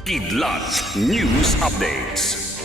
Kidlat News Updates.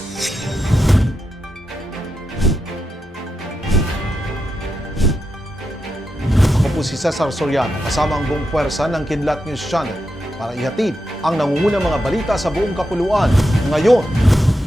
Ako po si Cesar Soriano kasama ang buong puwersa ng Kidlat News Channel para ihatid ang nangungunang mga balita sa buong kapuluan ngayon.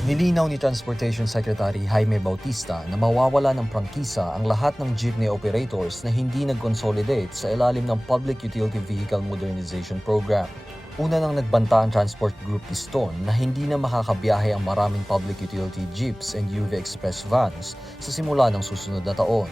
Nilinaw ni Transportation Secretary Jaime Bautista na mawawala ng prangkisa ang lahat ng jeepney operators na hindi nag-consolidate sa ilalim ng Public Utility Vehicle Modernization Program. Una nang nagbanta ang Transport Group Piston na hindi na makakabiyahe ang maraming public utility jeeps and UV Express vans sa simula ng susunod na taon.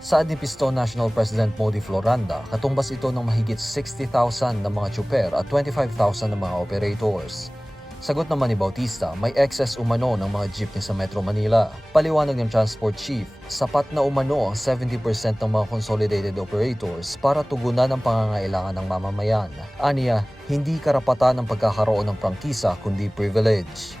Saad ni Piston National President Modi Floranda, katumbas ito ng mahigit 60,000 na mga tsuper at 25,000 na mga operators. Sagot naman ni Bautista, may excess umano ng mga jeepney sa Metro Manila. Paliwanag ng Transport Chief, sapat na umano ang 70% ng mga consolidated operators para tugunan ang pangangailangan ng mamamayan. Aniya, hindi karapatan ng pagkakaroon ng prangkisa kundi privilege.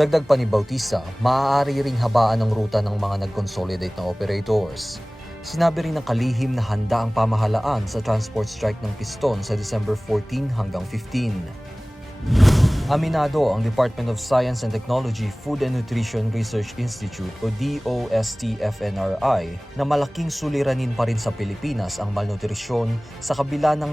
Dagdag pa ni Bautista, maaari ring habaan ang ruta ng mga nag-consolidate na operators. Sinabi rin ng kalihim na handa ang pamahalaan sa transport strike ng piston sa December 14 hanggang 15. Aminado ang Department of Science and Technology Food and Nutrition Research Institute o DOST-FNRI na malaking suliranin pa rin sa Pilipinas ang malnutrisyon sa kabila ng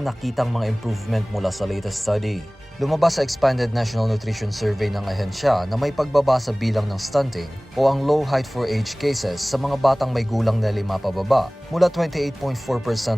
nakitang mga improvement mula sa latest study. Lumabas sa Expanded National Nutrition Survey ng ahensya na may pagbaba sa bilang ng stunting o ang low height for age cases sa mga batang may gulang na lima pababa mula 28.4%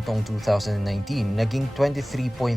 noong 2019 naging 23.3%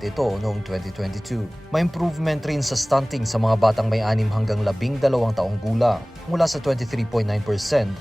ito noong 2022. May improvement rin sa stunting sa mga batang may 6 hanggang 12 taong gulang. Mula sa 23.9%,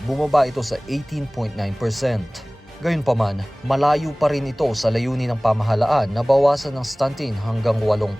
bumaba ito sa 18.9%. Gayunpaman, malayo pa rin ito sa layunin ng pamahalaan na bawasan ng stunting hanggang 8%.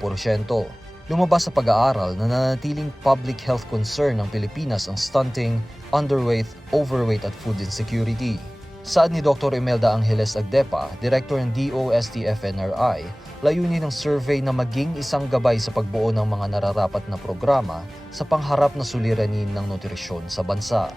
Lumabas sa pag-aaral na nanatiling public health concern ng Pilipinas ang stunting, underweight, overweight at food insecurity. Saad ni Dr. Imelda Angeles Agdepa, Director ng DOST-FNRI, layunin ng survey na maging isang gabay sa pagbuo ng mga nararapat na programa sa pangharap na suliranin ng nutrisyon sa bansa.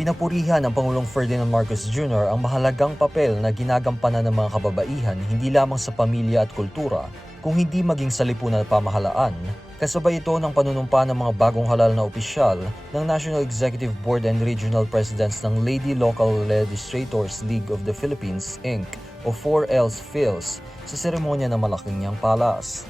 Pinapurihan ng Pangulong Ferdinand Marcos Jr. ang mahalagang papel na ginagampanan ng mga kababaihan hindi lamang sa pamilya at kultura, kung hindi maging sa lipunan at pamahalaan. Kasabay ito ng panunumpa ng mga bagong halal na opisyal ng National Executive Board and Regional Presidents ng Lady Local Legislators League of the Philippines, Inc. o 4Ls Phils sa seremonya ng Malacanang Palace.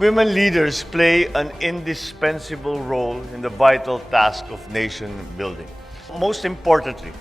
Women leaders play an indispensable role in the vital task of nation building. Most importantly,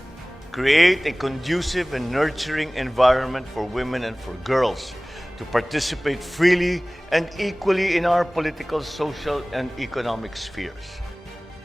create a conducive and nurturing environment for women and for girls to participate freely and equally in our political, social, and economic spheres.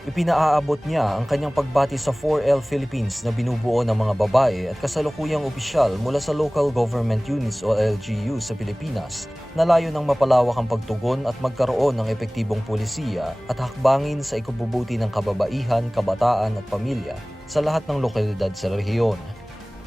Ipinaaabot niya ang kanyang pagbati sa 4L Philippines na binubuo ng mga babae at kasalukuyang opisyal mula sa local government units o LGU sa Pilipinas na layo ng mapalawak ang pagtugon at magkaroon ng epektibong pulisiya at hakbangin sa ikabubuti ng kababaihan, kabataan at pamilya sa lahat ng lokalidad sa rehiyon.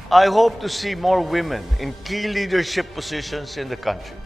I hope to see more women in key leadership positions in the country.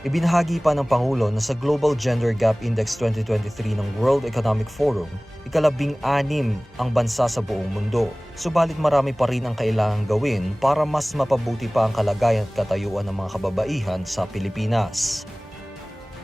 Ibinahagi pa ng Pangulo na sa Global Gender Gap Index 2023 ng World Economic Forum, ikalabing anim ang bansa sa buong mundo. Subalit marami pa rin ang kailangang gawin para mas mapabuti pa ang kalagayan at katayuan ng mga kababaihan sa Pilipinas.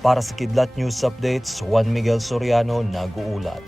Para sa Kidlat News Updates, Juan Miguel Soriano, nag-uulat.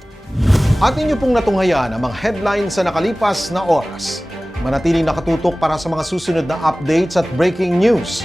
At inyo pong natunghayan ang mga headlines sa nakalipas na oras. Manatiling nakatutok para sa mga susunod na updates at breaking news.